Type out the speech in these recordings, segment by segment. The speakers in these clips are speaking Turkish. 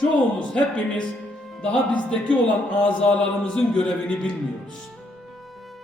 çoğumuz, hepimiz daha bizdeki olan azalarımızın görevini bilmiyoruz.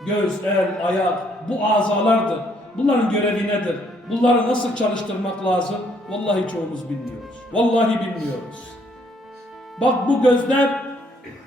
Göz, el, ayak bu azalardır. Bunların görevi nedir? Bunları nasıl çalıştırmak lazım? Vallahi çoğumuz bilmiyoruz. Vallahi bilmiyoruz. Bak bu gözler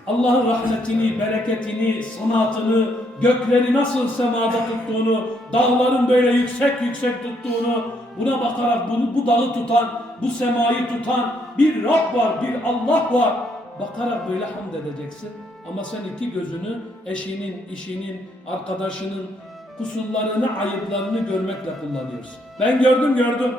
Allah'ın rahmetini, bereketini, sanatını, gökleri nasıl semada tuttuğunu, dağların böyle yüksek yüksek tuttuğunu, buna bakarak bunu, bu dağı tutan, bu semayı tutan bir Rab var, bir Allah var. Bakarak böyle hamd edeceksin. Ama sen iki gözünü eşinin, işinin, arkadaşının kusurlarını, ayıplarını görmekle kullanıyorsun. Ben gördüm gördüm.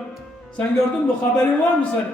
Sen gördün mü? Haberin var mı senin?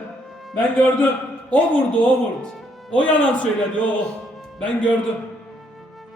Ben gördüm. O vurdu, o vurdu. O yalan söyledi, o. Ben gördüm.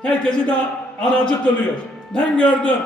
Herkesi de aracı kılıyor. Ben gördüm.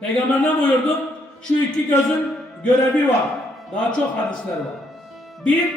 Peygamber ne buyurdu? Şu iki gözün görevi var. Daha çok hadisler var. Bir,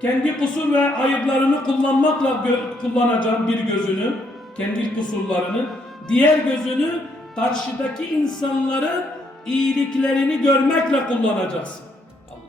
kendi kusur ve ayıplarını kullanmakla kullanacağım bir gözünü, kendi kusurlarını. Diğer gözünü karşıdaki insanların iyiliklerini görmekle kullanacaksın. Allah.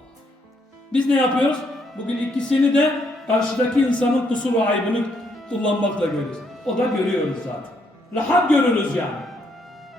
Biz ne yapıyoruz? Bugün ikisini de karşıdaki insanın kusur ve aybını kullanmakla görüyoruz. O da görüyoruz zaten. Rahat görürüz yani.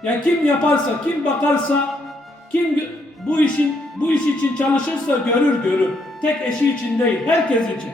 Yani kim yaparsa, kim bakarsa, kim bu işin bu iş için çalışırsa görür görür. Tek eşi için değil, herkes için.